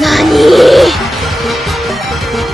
なに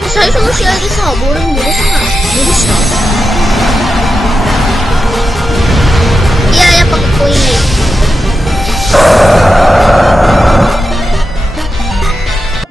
最初の試合でさ、ボールに戻さない戻した？いや、やっぱかっこいい。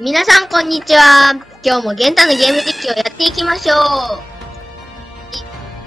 皆さんこんにちは。今日もゲンタのゲーム実況やっていきましょう。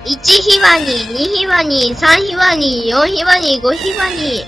1ヒバニ、2ヒバニ、3ヒバニ、4ヒバニ、5ヒバニ。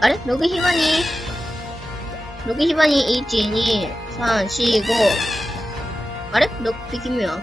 あれ ?6 ヒバニ ?6 ヒバニ、1、2、3、4、5。あれ ?6 匹目は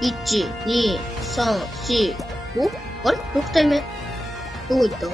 ?1、2、3、4、5? あれ ?6 体目？どこ行った？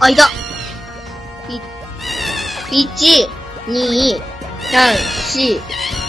あ、いた !1、2、3、4、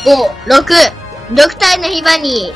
5、6! 6体のヒバに、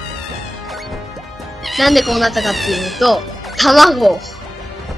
なんでこうなったかっていうと、卵を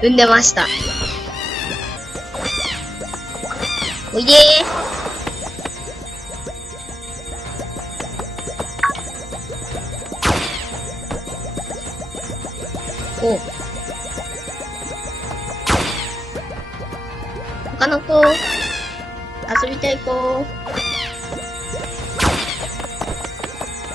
産んでました。おいでー。お他の子、遊びたい子。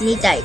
みたい。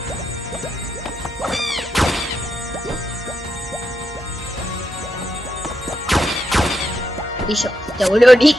よいしょ。じゃあ、お料理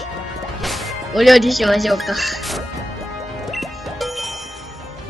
お料理しましょうか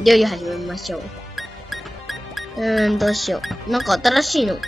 料理始めましょう。うーん、どうしよう。なんか新しいの。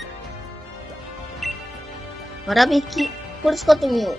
わらびきこれ使ってみよ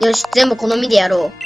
う。よし、全部好みでやろう。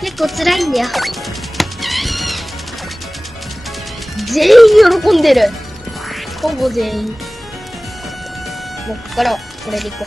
結構辛いんだよ。全員喜んでる。ほぼ全員。もうこっからこれでいこう。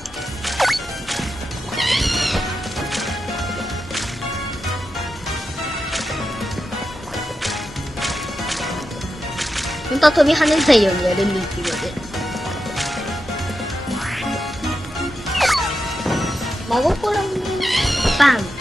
本当は飛び跳ねないようにやるんですけどね。真心に、バン。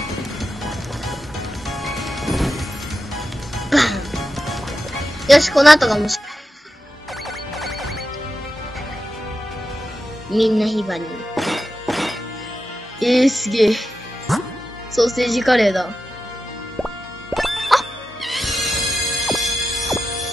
よし、この後がもしみんなヒバに。えー、すげえ。ソーセージカレーだ。あ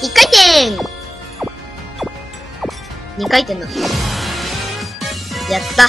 一回転二回転だ。やった。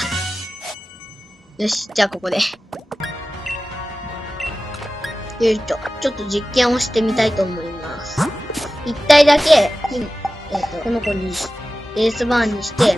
よし、じゃあここで。よいしょ。ちょっと実験をしてみたいと思います。一体だけ、えっ、ー、と、この子に、レースバーンにして、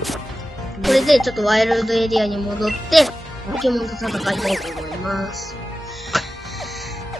これでちょっとワイルドエリアに戻って、ポケモンと戦いたいと思います。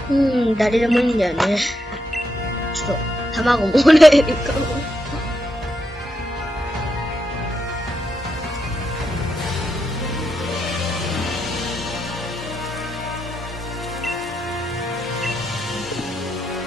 うーん、誰でもいいんだよね。ちょっと、卵もらえるかも。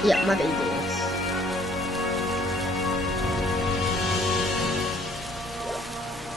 いや、まだいいです。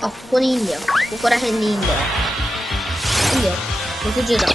あ、ここにいいんだよ。ここら辺にいいんだよ。いいんだよ。60だ。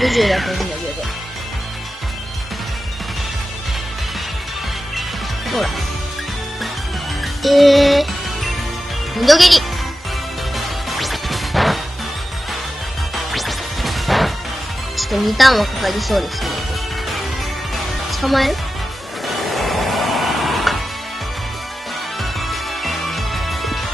60だといいんだけど。ほら。えー、二度蹴りちょっと2ターンはかかりそうですね。捕まえる？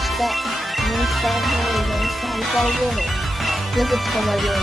した。モンスターボールでハイパーボールよく捕まるように。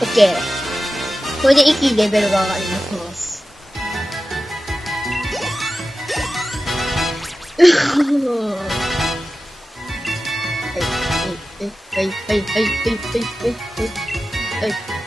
オッケー。これで一気にレベルが上がります。はい。はい、はい、はい、はい、はい、はい、はい、はい。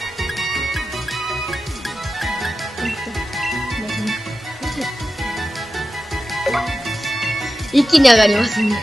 一気に上がりますね。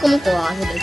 この子は後で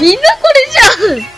みんなこれじゃん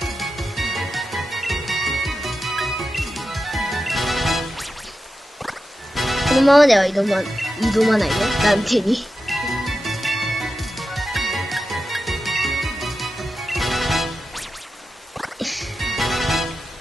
このままでは挑ま、挑まないね、断定に。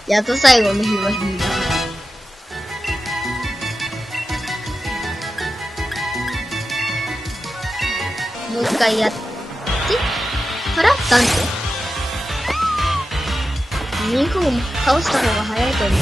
やっと最後の日は日だ。もう一回やって、からダンテミンコも倒した方が早いと思う。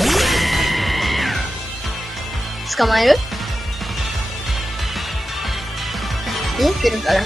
捕まえる？持ってるから。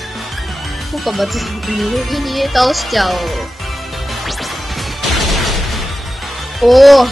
ここまず、ギリギリで倒しちゃおう。おお。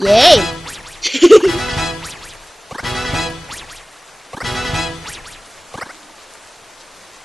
イェー。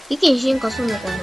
イ 一気に進化するのかな？あ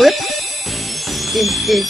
れ？で、で、で、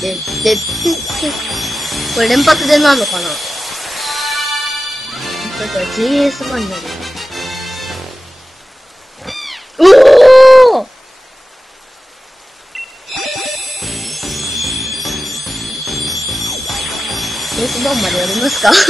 で、で、で、これ連発でなんのかな？だから JS 版になる。おー JS 版までやりますか？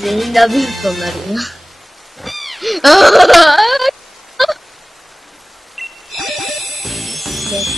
全員ラビットになるよ。ああ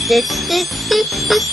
てってってってって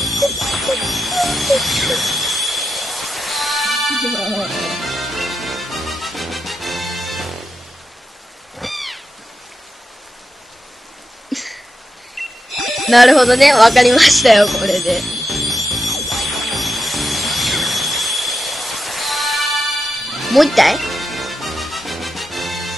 なるほどね。わかりましたよ、これで。もう一回？も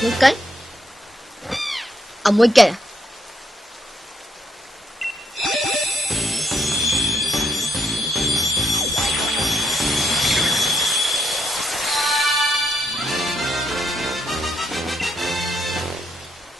う一回？あ、もう一回だ。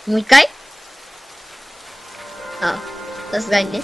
もう一回？あ、さすがにね。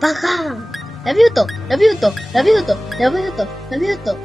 バカーンラビュートラビュートラビュートラビュートラビュート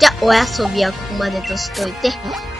じゃあ、お遊びはここまでとしといて、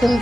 本、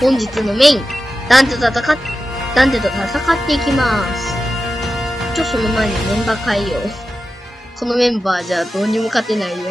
本日のメイン、ダンテと戦っ、ダンテと戦っていきまーす。ちょ、その前にメンバー変えよう。このメンバーじゃどうにも勝てないよ。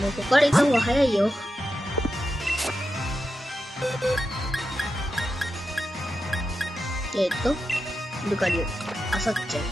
もうここから行った方が早いよ。えっ、ー、と、ルカリオ、あさっちゃん。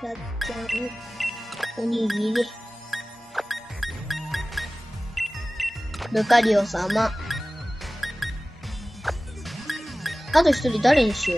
さっちゃん、おにぎり。ルカリオ様。あと一人誰にしよ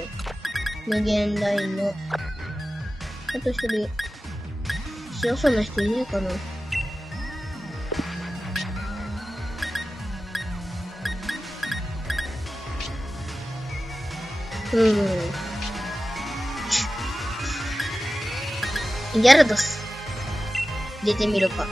う。無限大の。あと一人、強そうな人いねえかな。うん。ギャルドス。入れてみるか。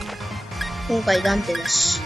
今回ダンテだし。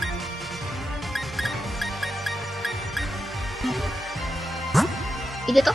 入れた？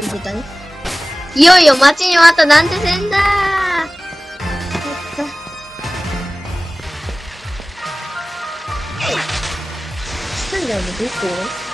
入れたね。いよいよ待ちに待ったダンテ戦だーやった。スタンダーのどこ？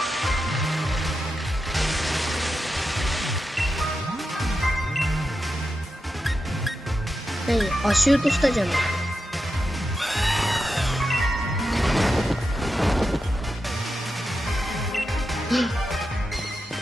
何あ、シュートしたじゃない。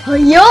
早っ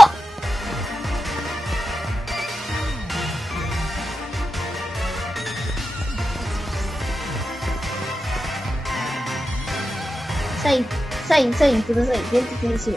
サイン、サイン、サインください。限定にしよ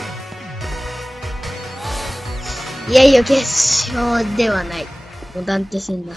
う。いやいや、決勝ではない。もう断定戦だ。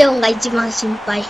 インテレオンが一番心配。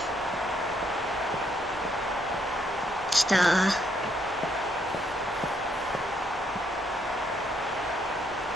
きた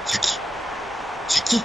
シャキ。シャキ。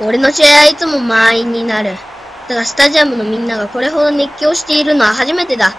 俺の試合はいつも満員になる。だがスタジアムのみんながこれほど熱狂しているのは初めてだ。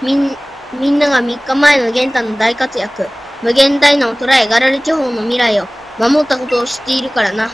みん、みんなが3日前の玄太の大活躍、無限ダイナを捉えガラル地方の未来を守ったことを知っているからな。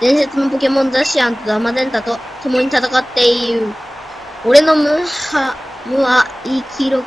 伝説のポケモンザシアンとダマデンタと共に戦っている。俺の無破、無破、い記録、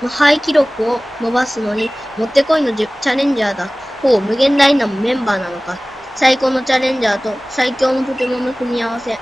無敗記録を伸ばすのに、もってこいのチャレンジャーだ。ほう、無限ダイナもメンバーなのか。最高のチャレンジャーと最強のポケモンの組み合わせ。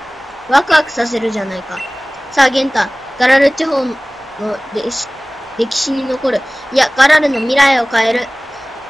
ワクワクさせるじゃないか。さあ、ゲンタ、ガラル地方の歴史に残る。いや、ガラルの未来を変える。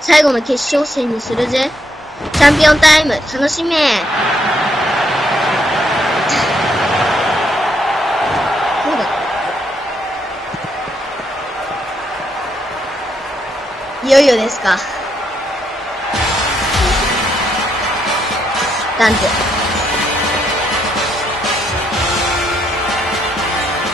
最後の決勝戦にするぜ。チャンピオンタイム、楽しめ。いよいよですか。ダンテ。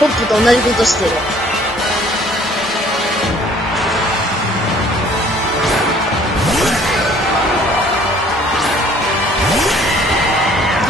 ポップと同じことしてる。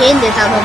ゲンで頼む。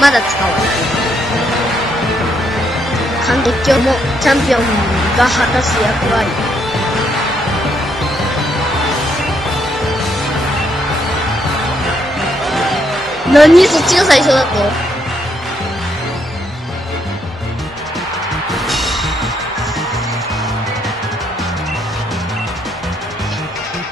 まだ使わない。感激鏡もチャンピオンが果たす役割。何？そっちが最初だと？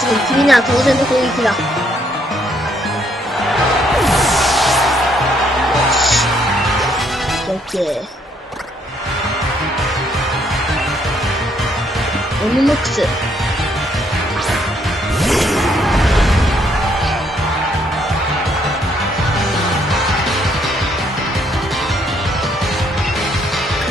効果抜群。君なら当然の攻撃だ。オッケー。オムノックス。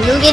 ブルゲ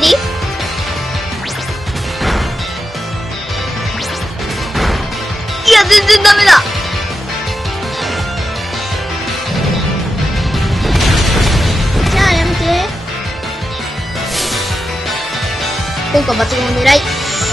効果抜群を狙い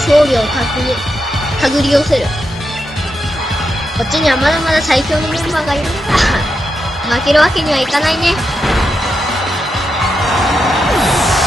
勝利を手繰り寄せる。こっちにはまだまだ最強のメンバーがいる。ん だ負けるわけにはいかないね。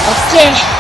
オッケー。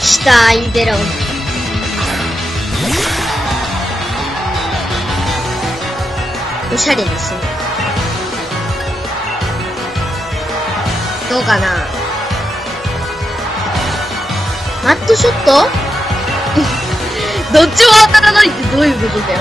したインテロン。おしゃれですね。どうかな？マットショット？どっちも当たらないってどういうことだよ？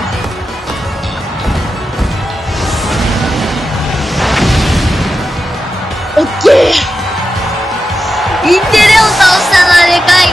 オッケー！インテレを倒したのはでかい。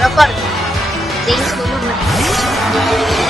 ラパル。全員そのまま。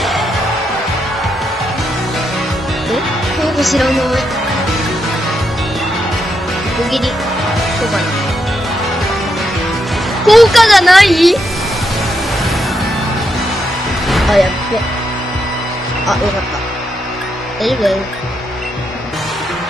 えなんか知らない小切りそうかな効果がないあ、やっべ。あ、よかった。大丈夫だ。よ。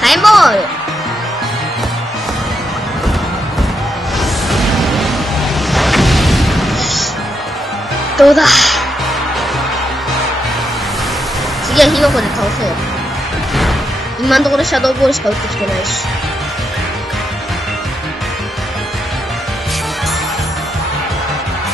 タイムボールどうだ。次は火の粉で倒そう今のところシャドーボールしか打ってきてないし。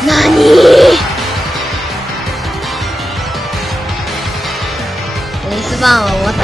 なにエースバーンは終わった。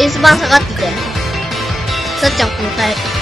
エースバーン下がってて。さっちゃん交代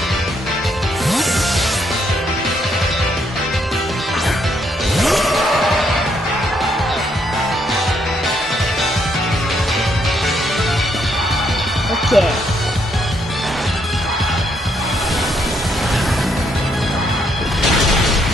て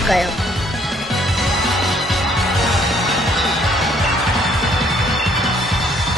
か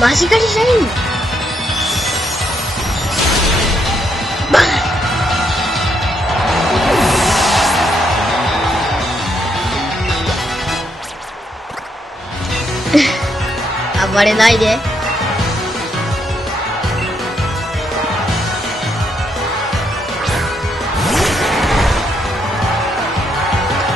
バ暴れ ないで。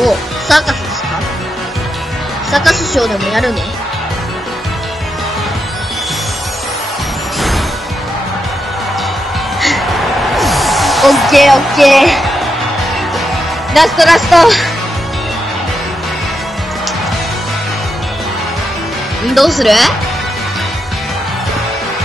お、サーカスですか？サーカスショーでもやるの？オッケーオッケー。ラストラスト。どうする？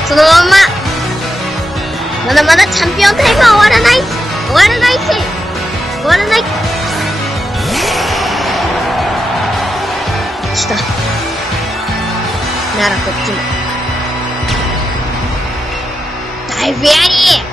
そのまんま。まだまだチャンピオンタイムは終わらない。終わらないせ。終わらない。来た。ならこっちも。だいぶやり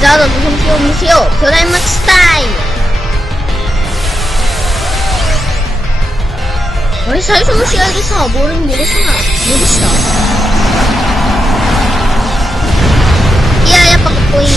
ザードの本気を見せよう。巨大マッチスタイム。あれ最初の試合でさ、ボールに戻さない、戻した？いや、やっぱかっこいい。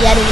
やるね。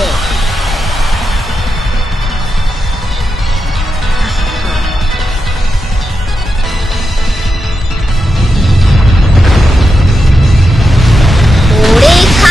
これか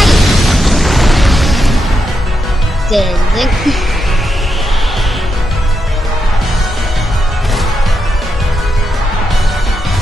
ーい全然。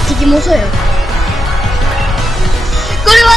敵もそうよ。これは、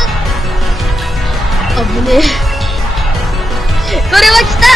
あぶねえ。これは来た。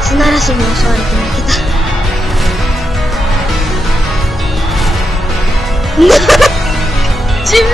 砂嵐に襲われて負けた。地味。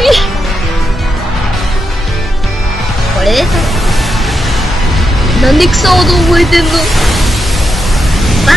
これ？でなんで草ほど覚えてんの？バ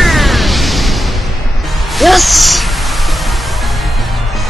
ーン！よし！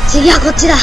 次はこっちだ。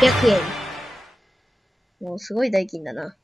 100円。もうすごい代金だな。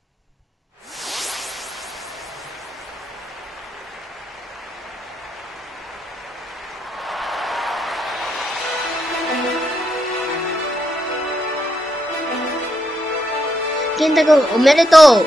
健太君、おめでとう。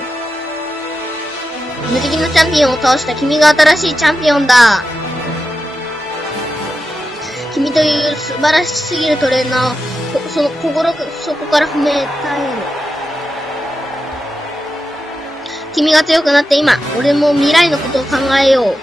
無敵のチャンピオンを倒した君が新しいチャンピオンだ。君という素晴らしすぎるトレーナー、その心底から褒めたいの。君が強くなって今、俺も未来のことを考えよう。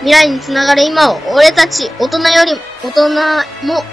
未来につながる今を、俺たち、大人より、大人も、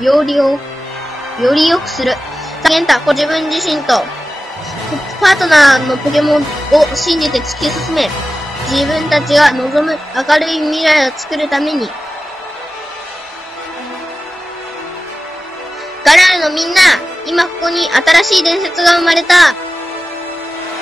よりを、より良くする。健太、ご自分自身と、パートナーのポケモンを信じて突き進め。自分たちが望む明るい未来を作るために。ガラルのみんな、今ここに新しい伝説が生まれた。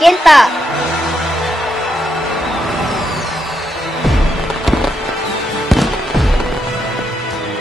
ゲンタ。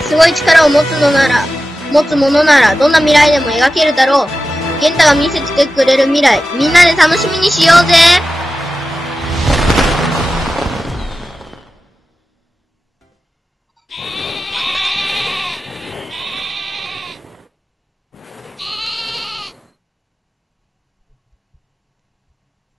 すごい力を持つのなら、持つものなら、どんな未来でも描けるだろう。ゲンタが見せてくれる未来、みんなで楽しみにしようぜ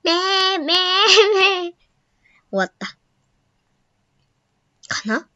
めーめーめー。終終わった。かな？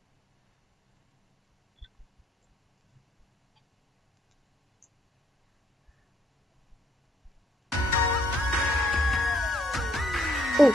お。ちょ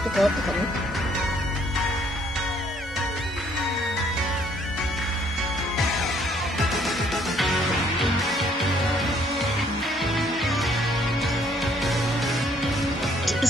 っと変わったかな？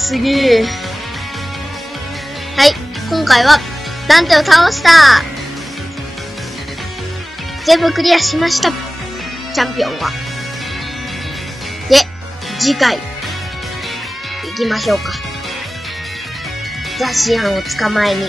すげえ。はい、今回は、ダンテを倒した全部クリアしましたチャンピオンは。で、次回、行きましょうか。ザシアンを捕まえに。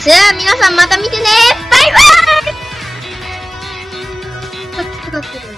それでは皆さんまた見てねバイバイ。